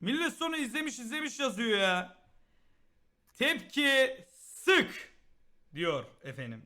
Millet sonu izlemiş izlemiş yazıyor ya. Tepki sık diyor efendim.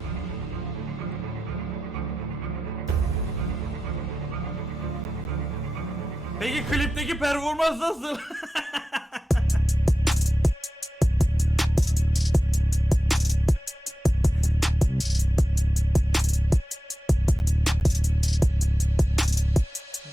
Peki klipteki performans nasıl?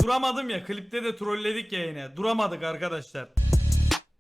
Duramadım ya klipte de trolledik ya yine. Duramadık arkadaşlar.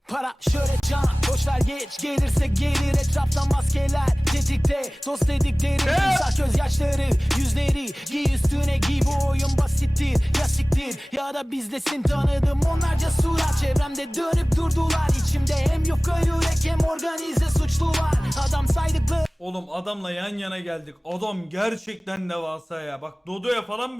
Para şöyle can Boşver geç gelirse gelir etraftan maskeler Tetikte dost dedikleri timsah gözyaşları Yüzleri giy üstüne giy bu oyun basittir Ya siktir ya da bizdesin tanıdım onlarca surat Çevremde dönüp durdular içimde hem yufka yürek hem organize suçlular Adam saydıkları Oğlum adamla yan yana geldik. Adam gerçekten devasa ya. Bak Dodo'ya falan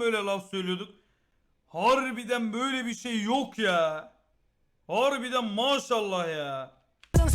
böyle laf söylüyorduk. Harbiden böyle bir şey yok ya. Harbiden maşallah ya.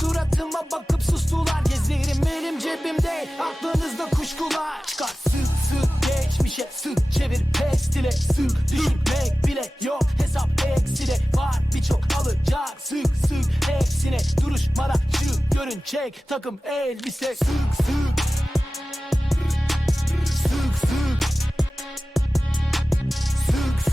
Suratıma bakıp sustular Gezerim elim cebimde. Aklınızda kuşkular Çıkar. Sık sık geçmişe Sık çevir pestile Sık düşünmek bile yok. Hesap ekside Var birçok alacak. Sık sık hepsine Duruş mara şık görün çek Takım elbise. Sık Sık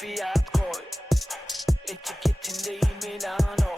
fiyat koy. Etiketindeyim Milano.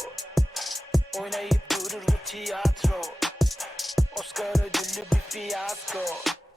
Oynayıp durur bu tiyatro. Oscar ödüllü bir fiyasko.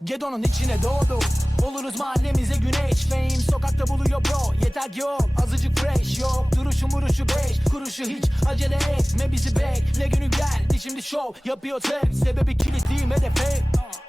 Gedonun içine doğdum Oluruz mahallemize güneş. Fame sokakta buluyor bro. Yeter ki ol. Azıcık fresh. Yok duruşu muruşu beş. Kuruşu hiç acele etme bizi bekle günü geldi şimdi show. Yapıyor tek sebebi kilitliyim hedefe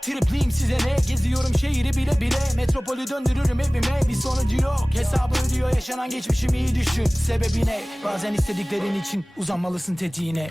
Tripliyim size ne? Geziyorum şehri bile bile. Metropolü döndürürüm evime. Bir sonucu yok. Hesabı ödüyor. Yaşanan geçmişimi iyi düşün. Sebebi ne? Bazen istediklerin için uzanmalısın tetiğine.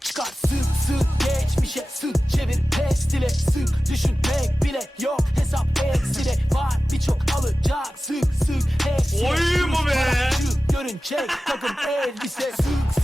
Çıkar sık sık geçmişe sık çevir pestile sık düşünmek bile yok. Hesap ekside var birçok alacak. Sık sık. Hepsi Oy mu be? görün çek. Takım elbise. Sık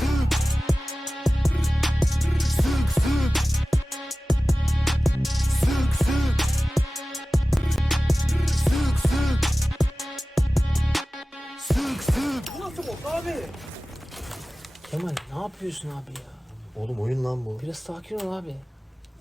Kemal ne yapıyorsun abi ya? Oğlum oyun lan bu. Biraz sakin ol abi.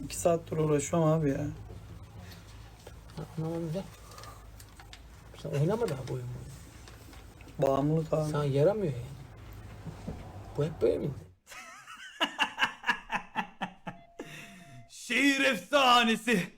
İki saattir uğraşıyorum abi ya. Anlamadım de. Sen oynama daha bu oyunu. Bağımlılık abi. Sana yaramıyor yani. Bu hep böyle miydi? Şehir efsanesi.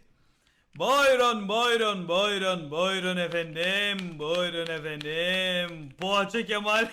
Bayron, bayron, bayron, bayron efendim, bayron efendim. Poğaça Kemal.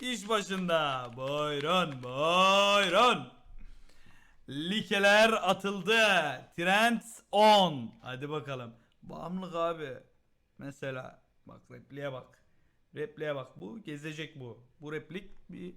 İş başında. Bayron, bayron. Likeler atıldı. Trend on. Hadi bakalım. Bağımlılık abi. Mesela bak repliğe bak. Repliğe bak. Bu gezecek bu. Bu replik bir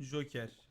Joker.